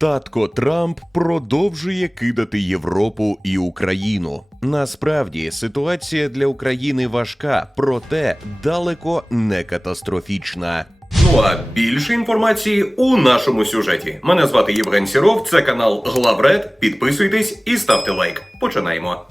Татко Трамп продовжує кидати Європу і Україну. Насправді ситуація для України важка, проте далеко не катастрофічна. Ну а більше інформації у нашому сюжеті. Мене звати Євген Сіров, це канал Главред. Підписуйтесь і ставте лайк. Починаємо.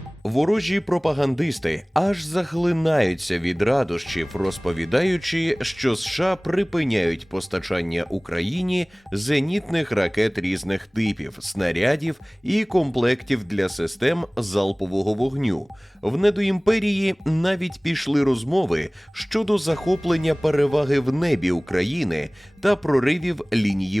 Ворожі пропагандисти аж захлинаються від радощів, розповідаючи, що США припиняють постачання Україні зенітних ракет різних типів, снарядів і комплектів для систем залпового вогню. В недоімперії навіть пішли розмови щодо захоплення переваги в небі України та проривів лінії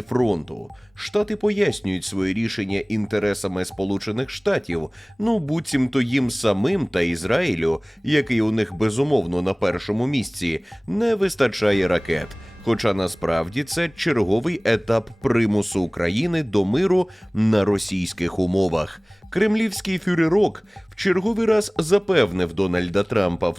фронту. Штати пояснюють своє рішення інтересами Сполучених Штатів, ну буцімто їм самим та Ізраїлю, який у них безумовно на першому місці, не вистачає ракет. Хоча насправді це черговий етап примусу України до миру на російських умовах. Кремлівський фюрерок в черговий раз запевнив Дональда Трампа в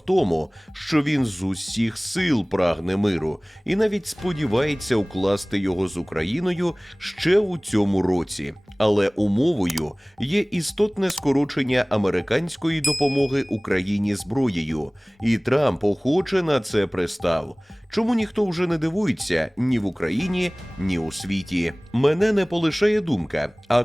тому, що він з усіх сил прагне миру і навіть сподівається укласти його з Україною ще у цьому році. Але умовою є істотне скорочення американської допомоги Україні зброєю, і Трамп охоче на це пристав. Чому ніхто вже не дивується ні в Україні, ні у світі? Мене не полишає думка. А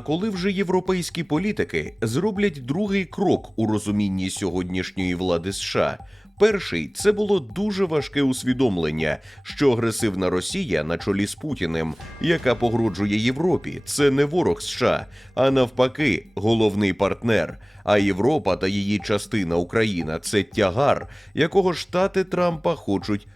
коли вже європейські політики зроблять другий крок у розумінні сьогоднішньої влади США? Перший це було дуже важке усвідомлення, що агресивна Росія на чолі з Путіним, яка погроджує Європі, це не ворог США, а навпаки, головний партнер. А Європа та її частина Україна це тягар, якого штати Трампа хочуть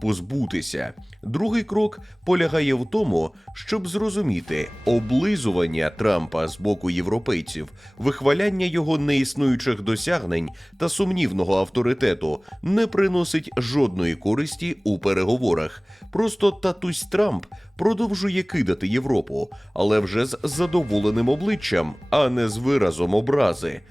позбутися. Другий крок полягає в тому, щоб зрозуміти облизування Трампа з боку європейців, вихваляння його неіснуючих досягнень та сумнівного авторитету не приносить жодної користі у переговорах. Просто татусь Трамп продовжує кидати Європу, але вже з задоволеним обличчям, а не з виразом образи.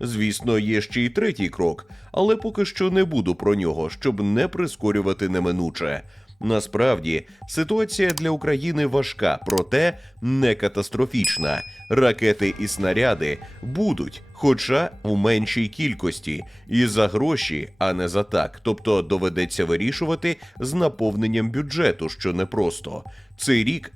Звісно, є ще й третій крок, але поки що не буду про нього, щоб не прискорювати неминуче. Насправді ситуація для України важка, проте не катастрофічна. Ракети і снаряди будуть, хоча у меншій кількості, і за гроші, а не за так. Тобто доведеться вирішувати з наповненням бюджету, що непросто. Цей рік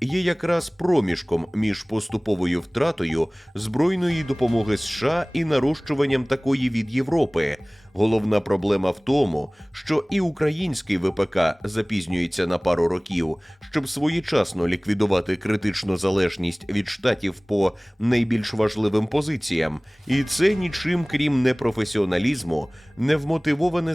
є якраз проміжком між поступовою втратою збройної допомоги США і нарощуванням такої від Європи. Головна проблема в тому, що і український ВПК запізнюється на пару років, щоб своєчасно ліквідувати критичну залежність від штатів по найбільш важливим позиціям, і це нічим крім непрофесіоналізму, невмотивоване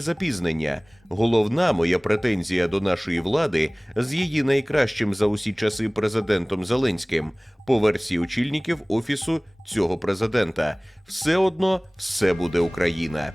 запізнення. Головна моя претензія до нашої влади з її найкращим за усі часи президентом Зеленським, по версії очільників офісу цього президента, все одно все буде Україна.